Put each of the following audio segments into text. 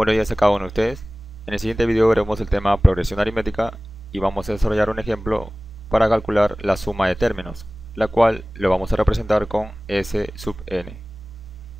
Buenos días a cada uno de ustedes. En el siguiente video veremos el tema progresión aritmética y vamos a desarrollar un ejemplo para calcular la suma de términos, la cual lo vamos a representar con S sub n.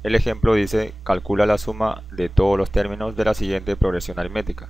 El ejemplo dice calcula la suma de todos los términos de la siguiente progresión aritmética.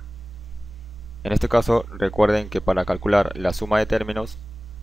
En este caso recuerden que para calcular la suma de términos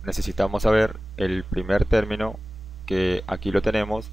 necesitamos saber el primer término que aquí lo tenemos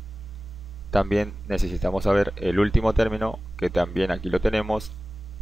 también necesitamos saber el último término, que también aquí lo tenemos,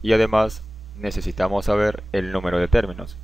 y además necesitamos saber el número de términos,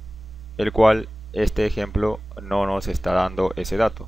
el cual este ejemplo no nos está dando ese dato.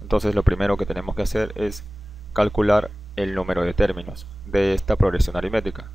Entonces lo primero que tenemos que hacer es calcular el número de términos de esta progresión aritmética.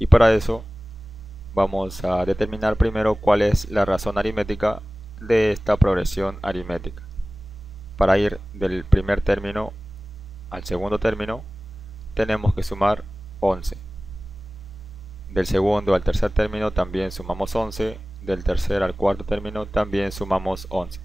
Y para eso vamos a determinar primero cuál es la razón aritmética de esta progresión aritmética. Para ir del primer término al segundo término tenemos que sumar 11. Del segundo al tercer término también sumamos 11. Del tercer al cuarto término también sumamos 11.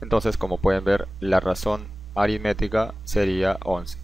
Entonces, como pueden ver, la razón aritmética sería 11.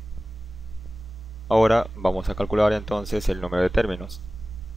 Ahora vamos a calcular entonces el número de términos,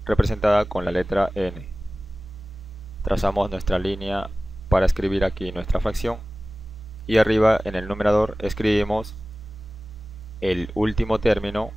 representada con la letra n. Trazamos nuestra línea para escribir aquí nuestra fracción y arriba en el numerador escribimos el último término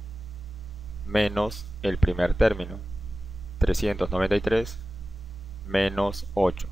menos el primer término. 393 menos 8.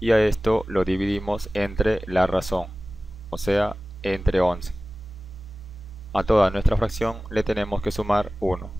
Y a esto lo dividimos entre la razón, o sea, entre 11. A toda nuestra fracción le tenemos que sumar 1.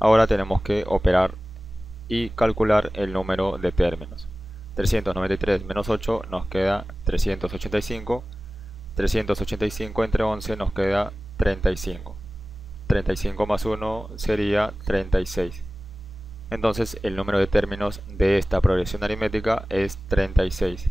Ahora tenemos que operar y calcular el número de términos. 393 menos 8 nos queda 385 385 entre 11 nos queda 35. 35 más 1 sería 36. Entonces el número de términos de esta progresión aritmética es 36.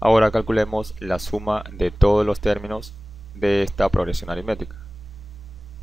Ahora calculemos la suma de todos los términos de esta progresión aritmética.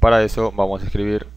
Para eso vamos a escribir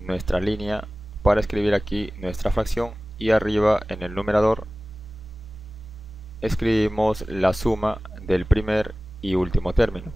nuestra línea para escribir aquí nuestra fracción y arriba en el numerador escribimos la suma del primer y último término,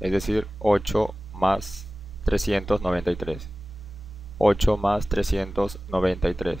es decir, 8 más 393. 8 más 393.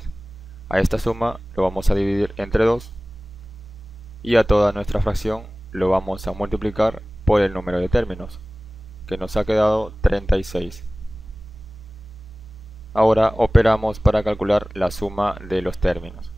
A esta suma lo vamos a dividir entre 2 y a toda nuestra fracción lo vamos a multiplicar por el número de términos, que nos ha quedado 36. Ahora operamos para calcular la suma de los términos.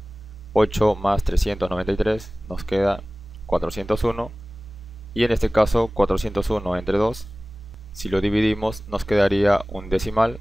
8 más 393 nos queda 401 y en este caso 401 entre 2 si lo dividimos nos quedaría un decimal.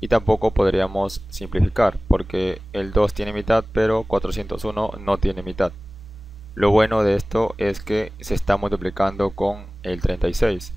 Y tampoco podríamos simplificar porque el 2 tiene mitad pero 401 no tiene mitad. Lo bueno de esto es que se está multiplicando con el 36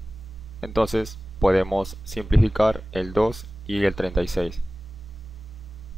entonces podemos simplificar el 2 y el 36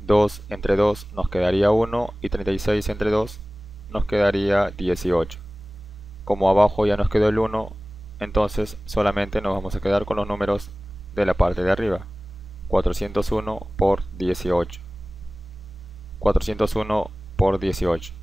2 entre 2 nos quedaría 1 y 36 entre 2 nos quedaría 18. Como abajo ya nos quedó el 1, entonces solamente nos vamos a quedar con los números de la parte de arriba. 401 por 18. 401 por 18.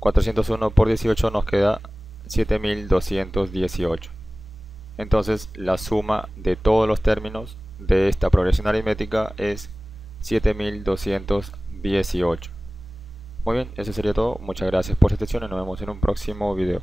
401 por 18 nos queda 7218. Entonces la suma de todos los términos de esta progresión aritmética es 7218. Muy bien, eso sería todo. Muchas gracias por su atención nos vemos en un próximo video.